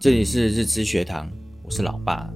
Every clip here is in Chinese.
这里是日知学堂，我是老爸。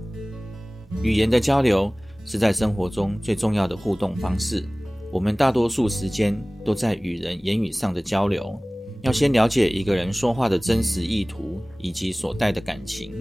语言的交流是在生活中最重要的互动方式。我们大多数时间都在与人言语上的交流，要先了解一个人说话的真实意图以及所带的感情，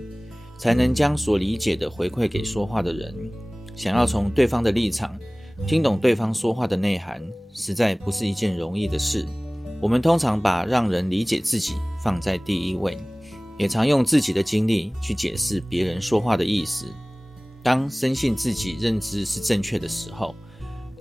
才能将所理解的回馈给说话的人。想要从对方的立场听懂对方说话的内涵，实在不是一件容易的事。我们通常把让人理解自己放在第一位，也常用自己的经历去解释别人说话的意思。当深信自己认知是正确的时候，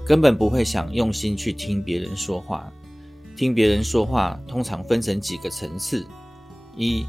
根本不会想用心去听别人说话。听别人说话通常分成几个层次：一、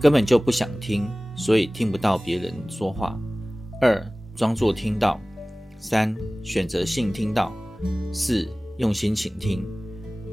根本就不想听，所以听不到别人说话；二、装作听到；三、选择性听到；四、用心倾听。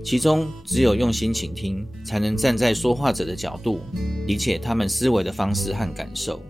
其中只有用心倾听，才能站在说话者的角度，理解他们思维的方式和感受。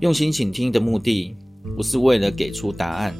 用心倾听的目的，不是为了给出答案。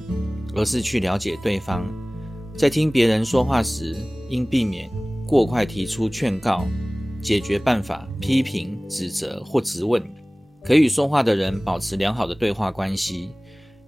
而是去了解对方，在听别人说话时，应避免过快提出劝告、解决办法、批评、指责或质问。可与说话的人保持良好的对话关系。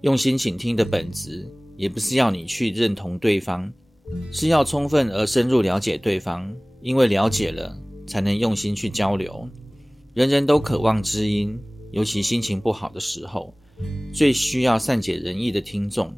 用心倾听的本质，也不是要你去认同对方，是要充分而深入了解对方。因为了解了，才能用心去交流。人人都渴望知音，尤其心情不好的时候，最需要善解人意的听众。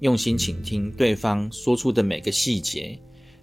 用心倾听对方说出的每个细节，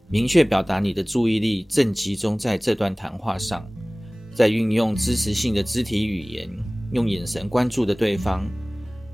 明确表达你的注意力正集中在这段谈话上，再运用支持性的肢体语言，用眼神关注的对方，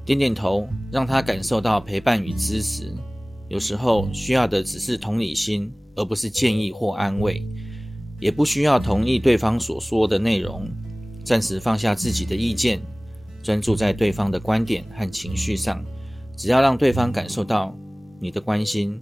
点点头，让他感受到陪伴与支持。有时候需要的只是同理心，而不是建议或安慰，也不需要同意对方所说的内容，暂时放下自己的意见，专注在对方的观点和情绪上。只要让对方感受到你的关心，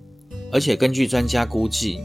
而且根据专家估计，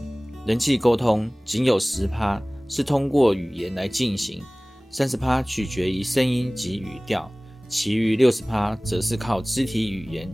人际沟通仅有十趴是通过语言来进行，三十趴取决于声音及语调，其余六十趴则是靠肢体语言。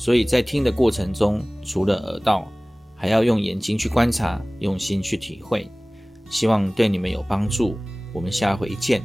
所以在听的过程中，除了耳道，还要用眼睛去观察，用心去体会。希望对你们有帮助。我们下回见，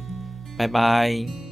拜拜。